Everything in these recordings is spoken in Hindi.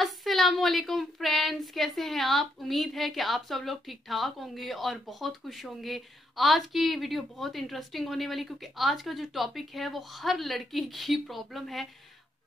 असलकुम फ्रेंड्स, कैसे हैं आप? उम्मीद है कि आप सब लोग ठीक ठाक होंगे और बहुत खुश होंगे। आज की वीडियो बहुत इंटरेस्टिंग होने वाली क्योंकि आज का जो टॉपिक है, वो हर लड़की की प्रॉब्लम है।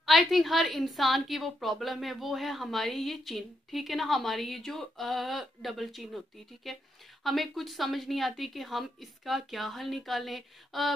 आई थिंक हर इंसान की वो प्रॉब्लम है वो है हमारी ये चिन ठीक है ना? हमारी ये जो डबल चिन होती है ठीक है? हमें कुछ समझ नहीं आती कि हम इसका क्या हल निकालें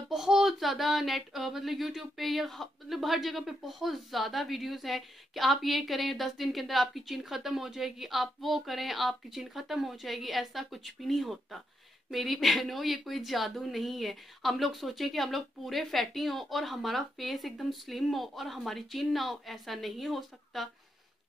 बहुत ज़्यादा नेट आ, मतलब यूट्यूब पे या मतलब हर जगह पे बहुत ज़्यादा वीडियोस हैं कि आप ये करें दस दिन के अंदर आपकी चीन ख़त्म हो जाएगी आप वो करें आपकी चीन ख़त्म हो जाएगी ऐसा कुछ भी नहीं होता। मेरी बहनों, ये कोई जादू नहीं है। हम लोग सोचें कि हम लोग पूरे फैटी हों और हमारा फेस एकदम स्लिम हो और हमारी चिन ना हो, ऐसा नहीं हो सकता।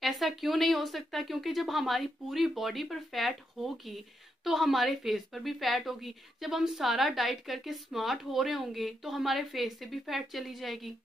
ऐसा क्यों नहीं हो सकता? क्योंकि जब हमारी पूरी बॉडी पर फैट होगी तो हमारे फेस पर भी फैट होगी। जब हम सारा डाइट करके स्मार्ट हो रहे होंगे तो हमारे फेस से भी फैट चली जाएगी।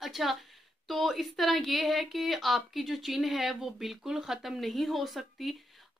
अच्छा तो इस तरह ये है कि आपकी जो चिन है, वो बिल्कुल ख़त्म नहीं हो सकती।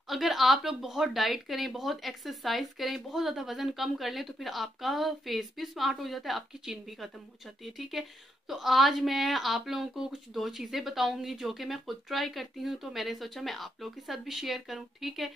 अगर आप लोग बहुत डाइट करें, बहुत एक्सरसाइज करें, बहुत ज़्यादा वज़न कम कर लें तो फिर आपका फेस भी स्मार्ट हो जाता है, आपकी चिन भी ख़त्म हो जाती है, ठीक है? तो आज मैं आप लोगों को कुछ दो चीज़ें बताऊँगी जो कि मैं खुद ट्राई करती हूँ तो मैंने सोचा मैं आप लोगों के साथ भी शेयर करूँ, ठीक है?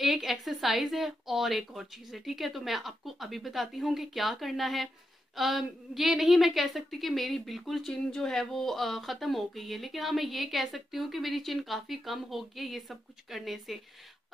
एक एक्सरसाइज है और एक और चीज़ है, ठीक है? तो मैं आपको अभी बताती हूँ कि क्या करना है। ये नहीं मैं कह सकती कि मेरी बिल्कुल चिन जो है वो ख़त्म हो गई है। लेकिन हाँ मैं ये कह सकती हूँ कि मेरी चिन काफ़ी कम हो गई है ये सब कुछ करने से।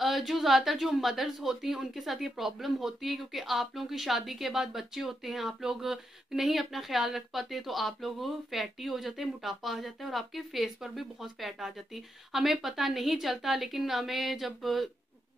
जो ज़्यादातर जो मदर्स होती हैं, उनके साथ ये प्रॉब्लम होती है क्योंकि आप लोगों की शादी के बाद बच्चे होते हैं, आप लोग नहीं अपना ख्याल रख पाते तो आप लोग फैटी हो जाते हैं, मोटापा आ जाता है और आपके फेस पर भी बहुत फैट आ जाती है। हमें पता नहीं चलता लेकिन हमें जब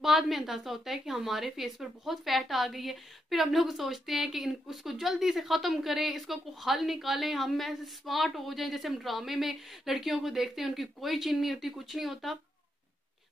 बाद में अंदाज़ा होता है कि हमारे फेस पर बहुत फैट आ गई है। फिर हम लोग सोचते हैं कि इन, उसको जल्दी से ख़त्म करें, इसको को हल निकालें, हम ऐसे स्मार्ट हो जाएँ, जैसे हम ड्रामे में लड़कियों को देखते हैं, उनकी कोई चिन्ह नहीं होती, कुछ नहीं होता।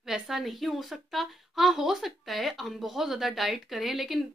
वैसा नहीं हो सकता। हाँ हो सकता है, हम बहुत ज़्यादा डाइट करें, लेकिन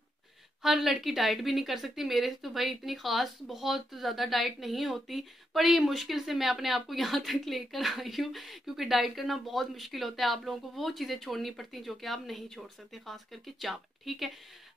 हर लड़की डाइट भी नहीं कर सकती। मेरे से तो भाई इतनी ख़ास बहुत ज़्यादा डाइट नहीं होती। बड़ी मुश्किल से मैं अपने आप को यहाँ तक लेकर आई हूँ, क्योंकि डाइट करना बहुत मुश्किल होता है। आप लोगों को वो चीज़ें छोड़नी पड़ती जो कि आप नहीं छोड़ सकते, ख़ास करके चावल, ठीक है?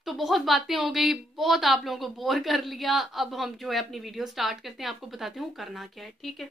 तो बहुत बातें हो गई, बहुत आप लोगों को बोर कर लिया। अब हम जो है अपनी वीडियो स्टार्ट करते हैं, आपको बताते हूँ करना क्या है, ठीक है?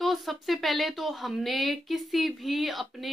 तो सबसे पहले तो हमने किसी भी अपने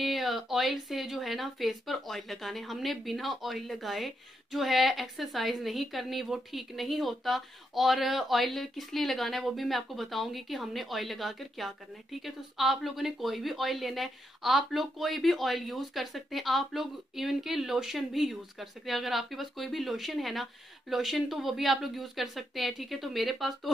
ऑयल से जो है ना फेस पर ऑयल लगाने, हमने बिना ऑयल लगाए जो है एक्सरसाइज नहीं करनी, वो ठीक नहीं होता और ऑयल किस लिए लगाना है वो भी मैं आपको बताऊँगी कि हमने ऑयल लगा कर क्या करना है, ठीक है? तो आप लोगों ने कोई भी ऑयल लेना है, आप लोग कोई भी ऑयल यूज़ कर सकते हैं, आप लोग इवन के लोशन भी यूज़ कर सकते हैं। अगर आपके पास कोई भी लोशन है ना लोशन तो वो भी आप लोग यूज़ कर सकते हैं, ठीक है? तो मेरे पास तो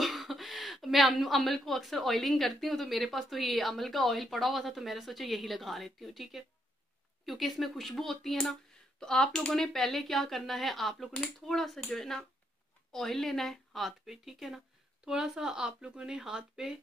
मैं अमल को अक्सर ऑयलिंग करती हूँ तो मेरे पास तो ये अमल का ऑयल पड़ा हुआ था तो मैंने सोचा यही लगा लेती हूँ, ठीक है? क्योंकि इसमें खुशबू होती है ना तो आप लोगों ने पहले क्या करना है, आप लोगों ने थोड़ा सा जो है ना ऑयल लेना है हाथ पे, ठीक है ना? थोड़ा सा आप लोगों ने हाथ पे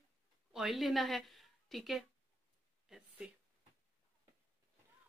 ऑयल लेना है, ठीक है? ऐसे।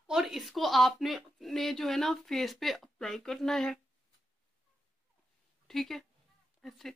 और इसको आपने अपने जो है ना फेस पे अप्लाई करना है, ठीक है? ऐसे।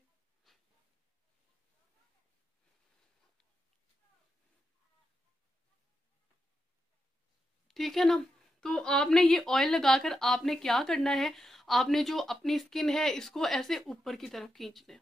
ठीक है ना? तो आपने ये ऑयल लगाकर आपने क्या करना है? आपने जो अपनी स्किन है, इसको ऐसे ऊपर की तरफ़ खींचना है।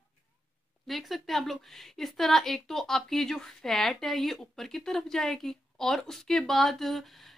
देख सकते हैं आप लोग, इस तरह एक तो आपकी जो फैट है, ये ऊपर की तरफ़ जाएगी और उसके बाद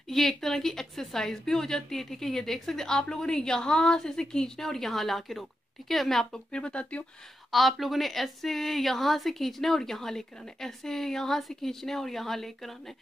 ये एक तरह की एक्सरसाइज भी हो जाती है, ठीक है? ये देख सकते हैं, आप लोगों ने यहाँ से ऐसे खींचना है और यहाँ ला के रोक, ठीक है? मैं आप लोग फिर बताती हूँ, आप लोगों ने ऐसे यहाँ से खींचना है और यहाँ लेकर आना है, ऐसे यहाँ से खींचना है और यहाँ लेकर आना है।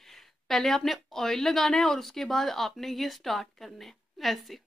पहले आपने ऑयल लगाना है और उसके बाद आपने ये स्टार्ट करना है, ऐसे।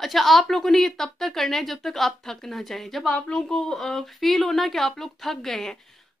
अच्छा आप लोगों ने ये तब तक करना है जब तक आप थक ना जाए। जब आप लोगों को फील होना कि आप लोग थक गए हैं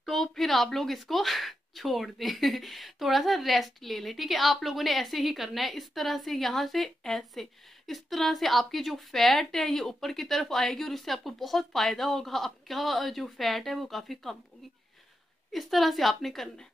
तो फिर आप लोग इसको छोड़ दें। थोड़ा सा रेस्ट ले लें, ठीक है? आप लोगों ने ऐसे ही करना है, इस तरह से, यहाँ से, ऐसे। इस तरह से आपकी जो फैट है, ये ऊपर की तरफ़ आएगी और इससे आपको बहुत फ़ायदा होगा। आपका जो फैट है, वो काफ़ी कम होगी। इस तरह से आपने करना है।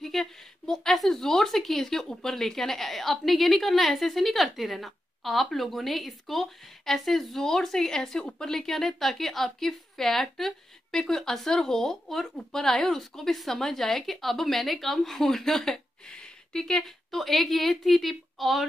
ठीक है? वो ऐसे ज़ोर से खींच के ऊपर लेके आना आपने ये नहीं करना, ऐसे ऐसे नहीं करते रहना। आप लोगों ने इसको ऐसे ज़ोर से, ऐसे ऊपर लेके आना ताकि आपकी फैट पे कोई असर हो और ऊपर आए और उसको भी समझ आए कि अब मैंने कम होना है। ठीक है? तो एक ये थी टिप और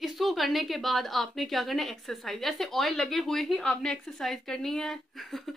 इसको करने के बाद आपने क्या करना है? एक्सरसाइज। ऐसे ऑयल लगे हुए ही आपने एक्सरसाइज करनी है।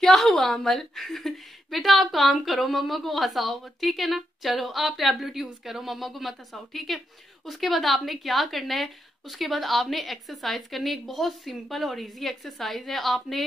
क्या हुआ अमल? बेटा काम करो, मम्मा को हंसाओ, ठीक है ना? चलो, आप टैबलेट यूज़ करो, मम्मा को मत हंसाओ, ठीक है? उसके बाद आपने क्या करना है? उसके बाद आपने एक्सरसाइज करनी एक बहुत सिंपल और इजी एक्सरसाइज है। आपने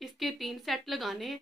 इसके तीन सेट लगाने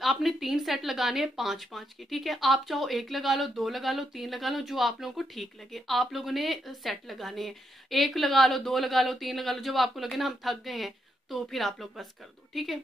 आपने तीन सेट लगाने हैं पाँच पाँच के, ठीक है? आप चाहो एक लगा लो, दो लगा लो, तीन लगा लो, जो आप लोगों को ठीक लगे। आप लोगों ने सेट लगाने हैं। एक लगा लो, दो लगा लो, तीन लगा लो, जब आपको लगे ना हम थक गए हैं तो फिर आप लोग बस कर दो, ठीक है?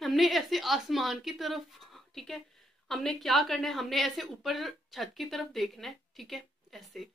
हमने ऐसे आसमान की तरफ़ ठीक है? हमने क्या करना है? हमने ऐसे ऊपर छत की तरफ़ देखना है, ठीक है? ऐसे।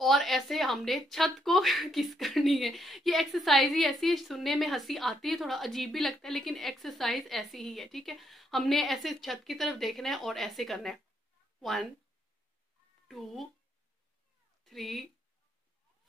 और ऐसे हमने छत को किस करनी है? ये एक्सरसाइज ही ऐसी सुनने में हँसी आती है, थोड़ा अजीब भी लगता है, लेकिन एक्सरसाइज ऐसी ही है, ठीक है? हमने ऐसे छत की तरफ़ देखना है और ऐसे करना है। One two three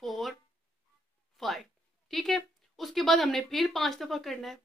four five ठीक है? उसके बाद हमने फिर पाँच दफ़ा करना है,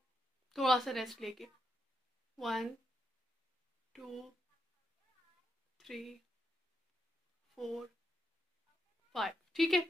थोड़ा सा रेस्ट लेके। One two, three, four, five. ठीक है?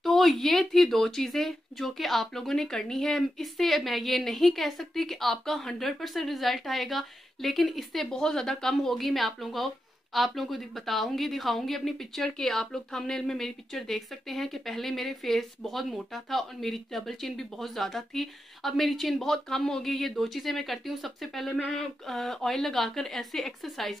तो ये थी दो चीज़ें जो कि आप लोगों ने करनी है। इससे मैं ये नहीं कह सकती कि आपका हंड्रेड परसेंट रिज़ल्ट आएगा, लेकिन इससे बहुत ज़्यादा कम होगी। मैं आप लोगों को आप लोगों को बताऊँगी, दिखाऊँगी अपनी पिक्चर के आप लोग थंबनेल में मेरी पिक्चर देख सकते हैं कि पहले मेरे फेस बहुत मोटा था और मेरी डबल चिन भी बहुत ज़्यादा थी। अब मेरी चिन बहुत कम हो गई ये दो चीज़ें मैं करती हूँ। सबसे पहले मैं ऑयल लगाकर ऐसे एक्सरसाइज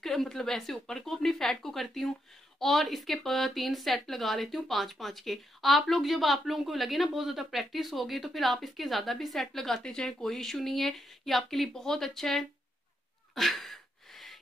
कर मतलब ऐसे ऊपर को, अपनी फैट को करती हूँ और इसके तीन सेट लगा लेती हूँ पाँच पाँच के। आप लोग जब आप लोगों को लगे ना बहुत ज़्यादा प्रैक्टिस हो गई तो फिर आप इसके ज़्यादा भी सेट लगाते जाएँ, कोई इशू नहीं है। ये आपके लिए बहुत अच्छा है।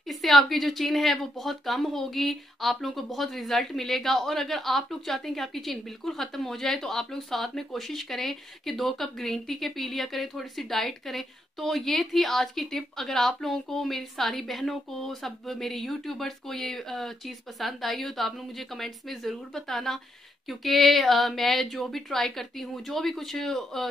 इससे आपकी जो चीन है वो बहुत कम होगी, आप लोगों को बहुत रिज़ल्ट मिलेगा और अगर आप लोग चाहते हैं कि आपकी चीन बिल्कुल ख़त्म हो जाए तो आप लोग साथ में कोशिश करें कि दो कप ग्रीन टी के पी लिया करें थोड़ी सी डाइट करें। तो ये थी आज की टिप अगर आप लोगों को, मेरी सारी बहनों को, सब मेरे यूट्यूबर्स को ये चीज़ पसंद आई हो तो आप लोग मुझे कमेंट्स में ज़रूर बताना। क्योंकि मैं जो भी ट्राई करती हूँ, जो भी कुछ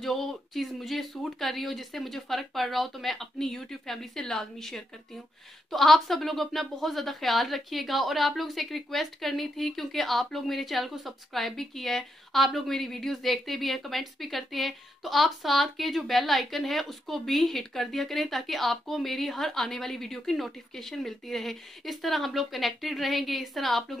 जो चीज़ मुझे सूट कर रही हो, जिससे मुझे फ़र्क पड़ रहा हो तो मैं अपनी यूट्यूब फैमिली से लाजमी शेयर करती हूँ। तो आप सब लोग अपना बहुत ज़्यादा ख्याल रखिएगा और आप लोग से एक रिक्वेस्ट करनी थी क्योंकि आप लोग मेरे चैनल को सब्सक्राइब भी किया है, आप लोग मेरी वीडियोज़ देखते भी हैं कमेंट्स भी करते हैं तो आप साथ के जो बेल आइकन है, उसको भी हिट कर दिया करें ताकि आपको मेरी हर आने वाली वीडियो की नोटिफिकेशन मिलती रहे। इस तरह हम लोग कनेक्टेड रहेंगे, इस तरह आप लोग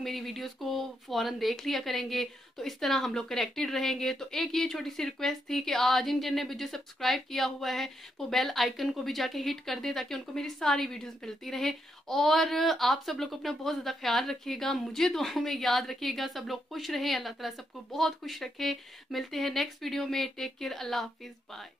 मेरी वीडियोज़ को फ़ौरन देख लिया करेंगे तो इस तरह हम लोग कनेक्टेड रहेंगे। तो एक ये छोटी सी रिक्वेस्ट थी कि आज जिन जिन ने मुझे सब्सक्राइब किया हुआ है, वो बेल आइकन को भी जाके हिट कर दे ताकि उनको मेरी सारी वीडियोस मिलती रहे। और आप सब लोग अपना बहुत ज़्यादा ख्याल रखिएगा, मुझे दुआओं में याद रखिएगा। सब लोग खुश रहें, अल्लाह ताला सबको बहुत खुश रखे। मिलते हैं नेक्स्ट वीडियो में। टेक केयर अल्लाह हाफिज़ बाय